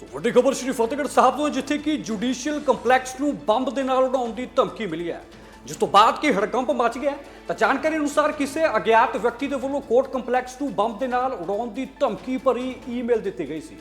ਸੋ ਵੱਡੀ ਖਬਰ ਸ਼੍ਰੀ ਫਤਿਹਗੜ੍ਹ ਸਾਹਿਬ ਤੋਂ ਹੈ, ਜਿੱਥੇ ਕਿ ਜੁਡੀਸ਼ੀਅਲ ਕੰਪਲੈਕਸ ਨੂੰ ਬੰਬ ਦੇ ਨਾਲ ਉਡਾਉਣ ਦੀ ਧਮਕੀ ਮਿਲੀ ਹੈ ਜਿਸ ਤੋਂ ਬਾਅਦ ਕਿ ਹੜਕੰਪ ਮਚ ਗਿਆ ਹੈ, ਤਾਂ ਜਾਣਕਾਰੀ ਅਨੁਸਾਰ ਕਿਸੇ ਅਗਿਆਤ ਵਿਅਕਤੀ ਦੇ ਵੱਲੋਂ ਕੋਰਟ ਕੰਪਲੈਕਸ ਨੂੰ ਬੰਬ ਦੇ ਨਾਲ ਉਡਾਉਣ ਦੀ ਧਮਕੀ ਭਰੀ ਈਮੇਲ ਦਿੱਤੀ ਗਈ ਸੀ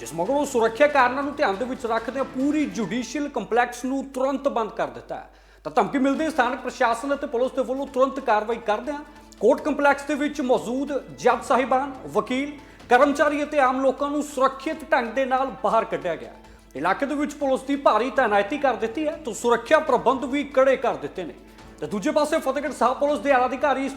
ਜਿਸ ਮਗਰੋਂ ਸੁਰੱਖਿਆ ਕਾਰਨਾਂ ਨੂੰ ਧਿਆਨ ਦੇ ਵਿੱਚ ਰੱਖਦੇ ਪੂਰੀ ਜੁਡੀਸ਼ੀਅਲ ਕੰਪਲੈਕਸ ਨੂੰ ਤੁਰੰਤ ਬੰਦ ਕਰ ਦਿੱਤਾ ਹੈ। ਤਾਂ ਧਮਕੀ ਮਿਲਦੇ ਹੀ ਸਥਾਨਕ ਪ੍ਰਸ਼ਾਸਨ ਅਤੇ ਪੁਲਿਸ ਦੇ ਵੱਲੋਂ ਤੁਰੰਤ ਕਾਰਵਾਈ ਕਰਦਿਆਂ ਕੋਰਟ ਕੰਪਲੈਕਸ ਦੇ ਵਿੱਚ ਮੌਜੂਦ ਜੱਜ ਸਾਹਿਬਾਨ ਵਕੀਲ ਕਰਮਚਾਰੀ ਅਤੇ ਆਮ ਲੋਕਾਂ ਨੂੰ ਸੁਰੱਖਿਅਤ ਢੰਗ ਦੇ ਨਾਲ ਬਾਹਰ ਕੱਢਿਆ ਗਿਆ। ਇਲਾਕੇ ਦੇ ਵਿੱਚ ਪੁਲਿਸ ਦੀ ਭਾਰੀ ਤਾਇਨਾਤੀ ਕਰ ਦਿੱਤੀ ਹੈ ਤੇ ਸੁਰੱਖਿਆ ਪ੍ਰਬੰਧ ਵੀ ਕੜੇ ਕਰ ਦਿੱਤੇ ਨੇ। ਤੇ ਦੂਜੇ ਪਾਸੇ ਫਤਿਹਗੜ੍ਹ ਸਾਹਿਬ ਪੁਲਿਸ ਦੇ ਆਲਾ ਅਧਿਕਾਰੀ ਇਸ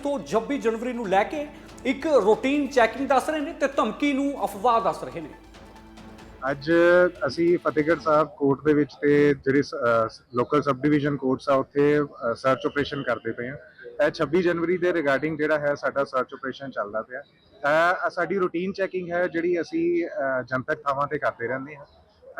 ਤੋਂ 26 ਜਨਵਰੀ ਨੂੰ ਲੈ ਕੇ ਇੱਕ ਰੂਟੀਨ ਚੈਕਿੰਗ ਦੱਸ ਰਹੇ ਨੇ ਤੇ ਧਮਕੀ ਨੂੰ ਅਫਵਾਹ ਦੱਸ ਰਹੇ ਨੇ। ਅੱਜ ਅਸੀਂ ਫਤਿਹਗੜ੍ਹ ਸਾਹਿਬ ਕੋਰਟ ਦੇ ਵਿੱਚ ਤੇ ਜਿਹੜੇ ਲੋਕਲ ਸਬ ਡਿਵੀਜ਼ਨ ਕੋਰਟਸ ਆ, ਉੱਥੇ ਸਰਚ ਆਪਰੇਸ਼ਨ ਕਰਦੇ ਪਏ ਆ ਇਹ 26 ਜਨਵਰੀ ਦੇ ਰਿਗਾਰਡਿੰਗ ਜਿਹੜਾ ਹੈ ਸਾਡਾ ਸਰਚ ਆਪਰੇਸ਼ਨ ਚੱਲਦਾ ਪਿਆ। ਇਹ ਸਾਡੀ ਰੂਟੀਨ ਚੈਕਿੰਗ ਹੈ ਜਿਹੜੀ ਅਸੀਂ ਜਨਤਕ ਥਾਵਾਂ ਤੇ ਕਰਦੇ ਰਹਿੰਦੇ ਹਾਂ।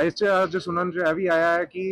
ਇਸ ਚ ਅੱਜ ਸੁਣਨ ਚ ਇਹ ਵੀ ਆਇਆ ਹੈ ਕਿ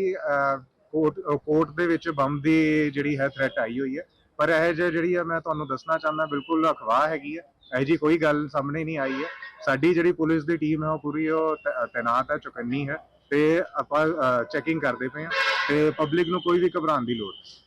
ਕੋਰਟ ਕੋਰਟ ਦੇ ਵਿੱਚ ਬੰਬ ਦੀ ਜਿਹੜੀ ਹੈ ਥ੍ਰੈਟ ਆਈ ਹੋਈ ਹੈ। ਪਰ ਇਹ ਜਿਹੀ ਜਿਹੜੀ ਹੈ ਮੈਂ ਤੁਹਾਨੂੰ ਦੱਸਣਾ ਚਾਹੁੰਦਾ, ਬਿਲਕੁਲ ਅਖਵਾਹ ਹੈਗੀ ਹੈ। ਇਹ ਜੀ ਕੋਈ ਗੱਲ ਸਾਹਮਣੇ ਨਹੀਂ ਆਈ ਹੈ। ਸਾਡੀ ਜਿਹੜੀ ਪੁਲਿਸ ਦੀ ਟੀਮ ਹੈ, ਉਹ ਪੂਰੀ ਉਹ ਤੈਨਾਤ ਹੈ, ਚੁਕੰਨੀ ਹੈ ਤੇ ਆਪਾਂ ਚੈਕਿੰਗ ਕਰਦੇ ਪਏ ਹਾਂ ਤੇ ਪਬਲਿਕ ਨੂੰ ਕੋਈ ਵੀ ਘਬਰਾਉਣ ਦੀ ਲੋੜ ਨਹੀਂ।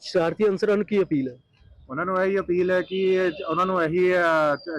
ਸ਼ਰਾਰਤੀ ਅਨਸਰਾਂ ਨੂੰ ਕੀ ਅਪੀਲ ਹੈ? ਉਹਨਾਂ ਨੂੰ ਇਹੀ ਅਪੀਲ ਹੈ ਕਿ ਉਹਨਾਂ ਨੂੰ ਇਹੀ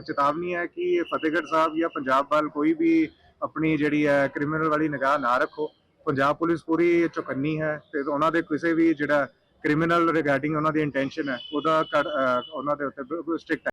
ਚੇਤਾਵਨੀ ਹੈ ਕਿ ਫਤਿਹਗੜ੍ਹ ਸਾਹਿਬ ਜਾਂ ਪੰਜਾਬ ਵੱਲ ਕੋਈ ਵੀ ਆਪਣੀ ਜਿਹੜੀ ਹੈ ਕ੍ਰਿਮੀਨਲ ਵਾਲੀ ਨਿਗਾਹ ਨਾ ਰੱਖੋ। ਪੰਜਾਬ ਪੁਲਿਸ ਪੂਰੀ ਚੁਕੰਨੀ ਹੈ ਤੇ ਉਹਨਾਂ ਦੇ ਕਿਸੇ ਵੀ ਜਿਹੜਾ ਕ੍ਰਿਮੀਨਲ ਰਿਗਾਰਡਿੰਗ ਉਹਨਾਂ ਦੀ ਇੰਟੈਂਸ਼ਨ ਹੈ, ਉਹਦਾ ਕਰ- ਉਹਨਾਂ ਦੇ ਉੱਤੇ ਸਟ੍ਰਿਕਟ